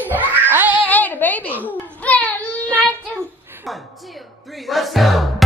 Hey, hey, hey, the baby. One, two, three, let's go.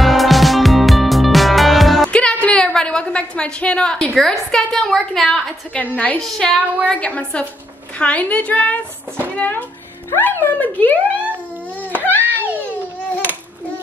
Good afternoon, everybody. Welcome back to my channel. Your girl just got done working out. I took a nice shower, got myself kind of dressed, you know. Hi, Mama Girl. Hi.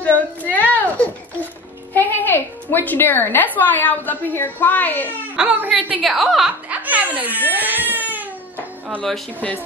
So cute. Hey, hey, hey, what you doing? That's why I was up in here quiet. I'm over here thinking, oh, I'm, I'm having a good, oh Lord, she pissed.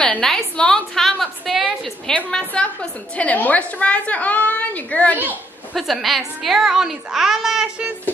Having a nice long time upstairs, just pampering myself, put some tinted moisturizer on. Your girl just put some mascara on these eyelashes.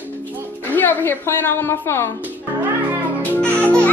He over here playing all on my phone.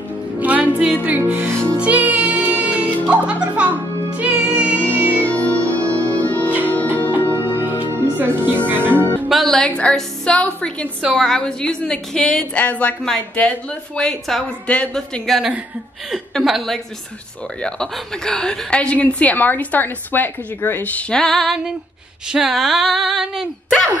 Legs are so freaking sore. I was using the kids as like my deadlift weight, so I was deadlifting Gunnar. and my legs are so sore, y'all. Oh my god. As you can see, I'm already starting to sweat because your girl is shining, shining. So,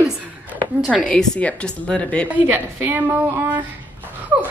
Amazon. I'm gonna turn the AC up just a little bit. He got the fan mode on. Whew.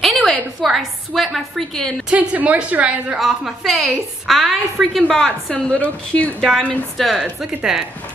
Anyway, before I sweat my freaking tinted moisturizer off my face, I freaking bought some little cute diamond studs. Look at that.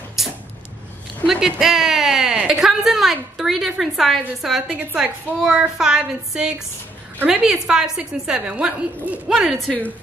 Look at that. It comes in like three different sizes, so I think it's like four, five, and six. Or maybe it's five, six, and seven. One, one of the two.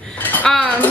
Um,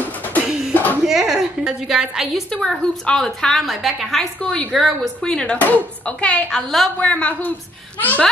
yeah. As you guys, I used to wear hoops all the time. Like back in high school, your girl was queen of the hoops, okay? I love wearing my hoops, but...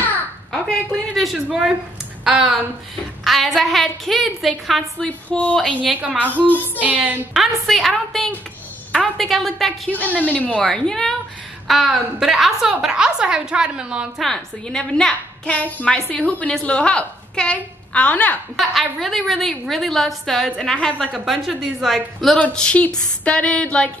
Okay, clean the dishes, boy. Um, as I had kids, they constantly pull and yank on my hoops, and honestly, I don't think, I don't think I look that cute in them anymore, you know? Um, but I also, but I also haven't tried them in a long time, so you never know, okay? Might see a hoop in this little hoe, okay? I don't know. But I really, really, really love studs and I have like a bunch of these like little cheap studded like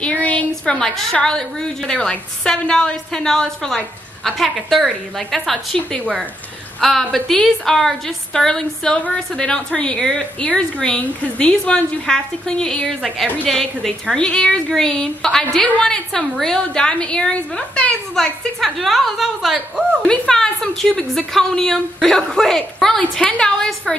earrings from like Charlotte Russe. They were like $7, $10 for like a pack of 30. Like that's how cheap they were. Uh, but these are just sterling silver so they don't turn your ear, ears green because these ones you have to clean your ears like every day because they turn your ears green. I did wanted some real diamond earrings but them things was like $600. I was like, ooh, let me find some cubic zirconium real quick. For only $10 for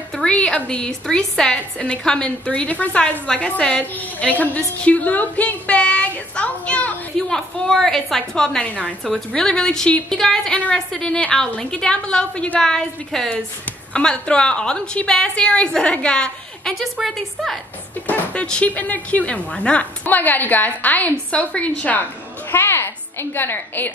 three of these, three sets and they come in three different sizes like I said and it comes this cute little pink bag. It's so cute. You want four, it's like $12.99 so it's really, really cheap. If you guys are interested in it, I'll link it down below for you guys because I'm about to throw out all them cheap ass earrings that I got and just wear these studs because they're cheap and they're cute and why not? Oh my god you guys, I am so freaking shocked. Cass and Gunnar ate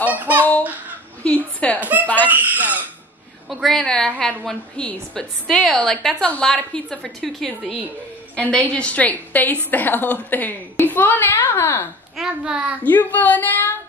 a whole pizza by themselves. Well granted I had one piece but still like that's a lot of pizza for two kids to eat and they just straight faced the whole thing. You full now huh? Ever. You full now?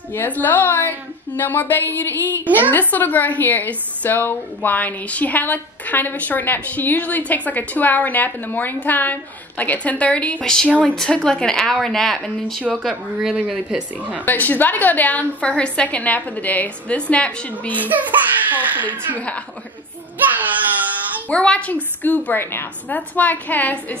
Yes, Lord. No more begging you to eat. And this little girl here is so whiny. She had like kind of a short nap. She usually takes like a two hour nap in the morning time, like at 10.30. But she only took like an hour nap and then she woke up really, really pissy, huh? But she's about to go down for her second nap of the day. So this nap should be hopefully two hours. We're watching Scoob right now, so that's why Cass is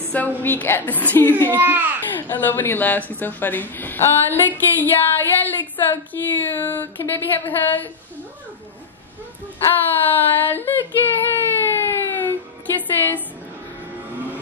so weak at the TV. I love when he laughs, he's so funny. Oh, look at y'all, y'all look so cute. Can baby have a hug? Oh, look at her. Kisses.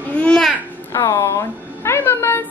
Nah. Oh, hi mamas.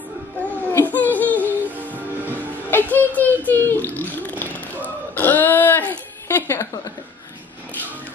hey, tee, tee, tee.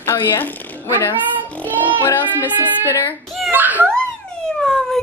Oh yeah? What else? What else, Mrs. Spitter? Good morning, Mama.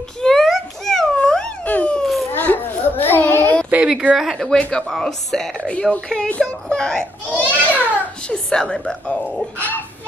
Good morning. Baby girl had to wake up all sad. Are you okay? Don't cry. She's selling, but oh.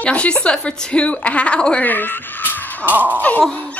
Y'all, she slept for two hours. Oh.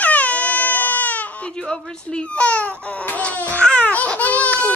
Did you oversleep?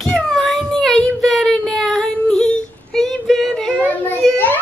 Good morning. Are you better now, honey? Are you better? Yeah.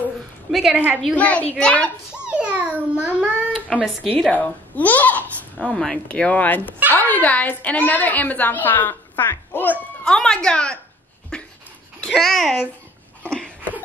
Kilo. We gotta have you happy, girl. That kilo, Mama. A mosquito. Nick. Oh my god. Oh, you guys, and another Amazon find. find. Oh, oh my god. Cass.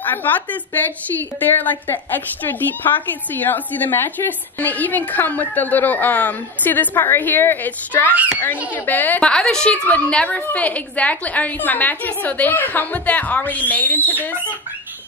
I bought this bed sheet. They're like the extra deep pockets so you don't see the mattress. And they even come with the little, um, see this part right here? It's strapped underneath your bed. My other sheets would never fit exactly underneath my mattress, so they come with that already made into this.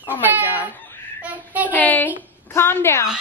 Oh my God. Hey, calm down.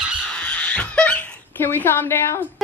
Can we calm down?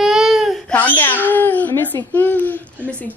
Calm down. Let me see. Let me see.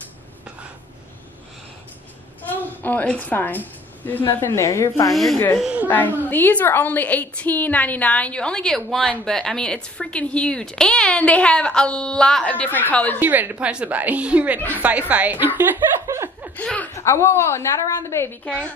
Oh, it's fine. There's nothing there. You're fine. You're good. Bye. These were only $18.99. You only get one, but I mean, it's freaking huge. And they have a lot of different colors. You ready to punch somebody? You ready to fight, fight? Oh, whoa, whoa, not around the baby, okay?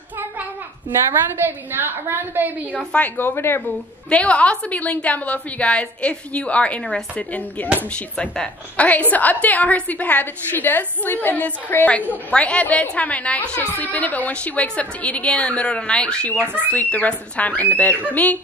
Not around the baby, not around the baby. You're gonna fight, go over there, boo. They will also be linked down below for you guys if you are interested in getting some sheets like that. Okay, so update on her sleeping habits. She does sleep in this crib right, right at bedtime at night. She'll sleep in it, but when she wakes up to eat again in the middle of the night, she wants to sleep the rest of the time in the bed with me.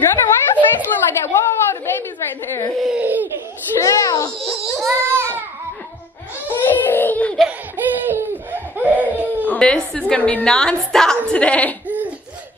Gunnar, why face look like that? Whoa, whoa, the baby's right there. Chill. This is gonna be non-stop today.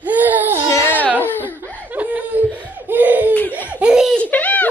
Chill.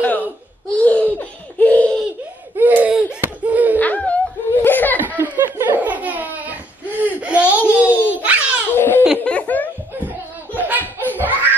Chill. Hey,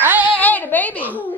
hey, hey, the baby.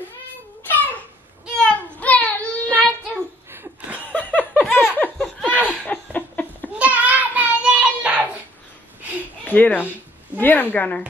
Get him. Get him, Gunnar.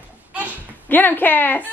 Get him, Cass.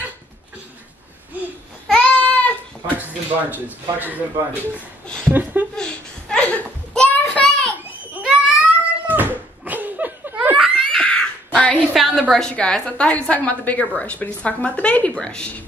Punches and bunches. Punches and bunches. All right, he found the brush, you guys. I thought he was talking about the bigger brush, but he's talking about the baby brush.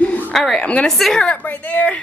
All right, I'm gonna sit her up right there.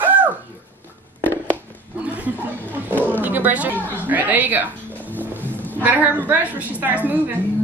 Oh. You can brush her. All right, there you go. Better hurry and brush when she starts moving.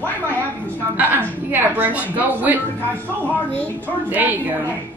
Why am I having this Uh-uh, you gotta brush. Go with. So hard, he turns There you go. away.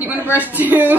You wanna brush too?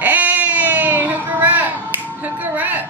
hey, hook her up. Hook her up.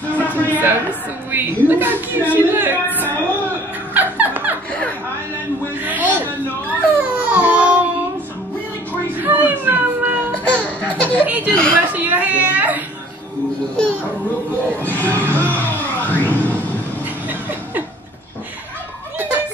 So sweet. Look how cute she looks.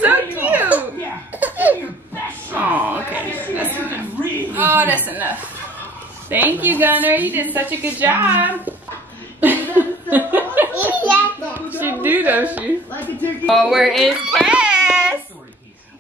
So cute. Yeah. Give your best Oh, okay. That's enough. Oh, that's enough. Thank you, Gunnar. You did such a good job. she do, don't she? Like a turkey. Oh, where is Cass?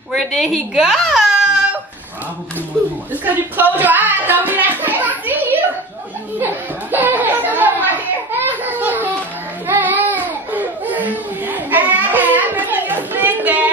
Where did he go? Probably more than one. Just because you close your eyes don't mean I can't see you. Ah, I bet you think that.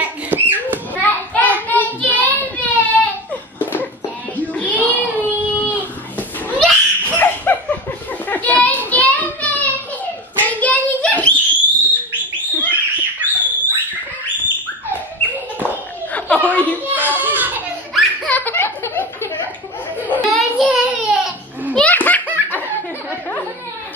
Oh, you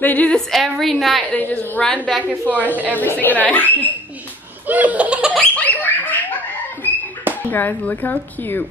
They do this every night. They just run back and forth every single night. Guys, look how cute.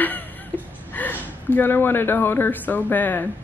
Gunnar wanted to hold her so bad.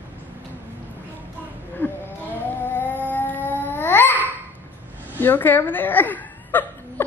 You okay over there?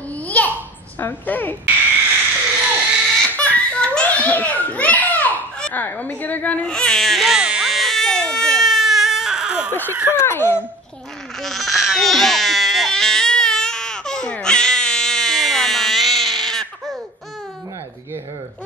Yes. okay. Alright, want me to get her, Gunnar? But she's crying. Here. Here, Mama. Nice to get her. She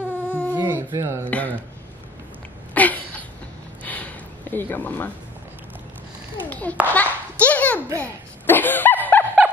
ain't feeling it. There you go, Mama. Get her brush. Get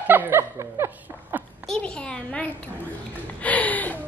her brush. Even have my turn.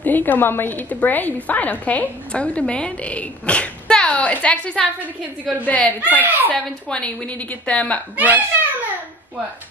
There you go, Mama. You eat the bread, you be fine, okay? So demanding. So, it's actually time for the kids to go to bed. It's like 7.20. We need to get them brushed. What?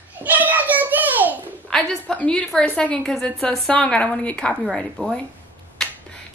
I just put, mute it for a second because it's a song. I don't want to get copyrighted, boy.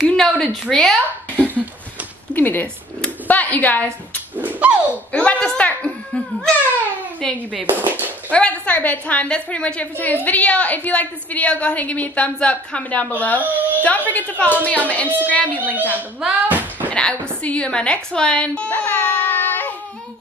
You know the drill. Give me this. But you guys, we're about to start. Thank you, baby. We're about to start bedtime. That's pretty much it for today's video. If you like this video, go ahead and give me a thumbs up, comment down below. Don't forget to follow me on my Instagram, be linked down below. I will see you in my next one. Bye-bye.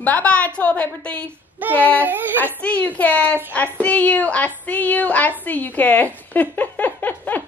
Bye-bye, toilet paper thief. Cass, I see you, Cass. I see you. I see you. I see you, Cass.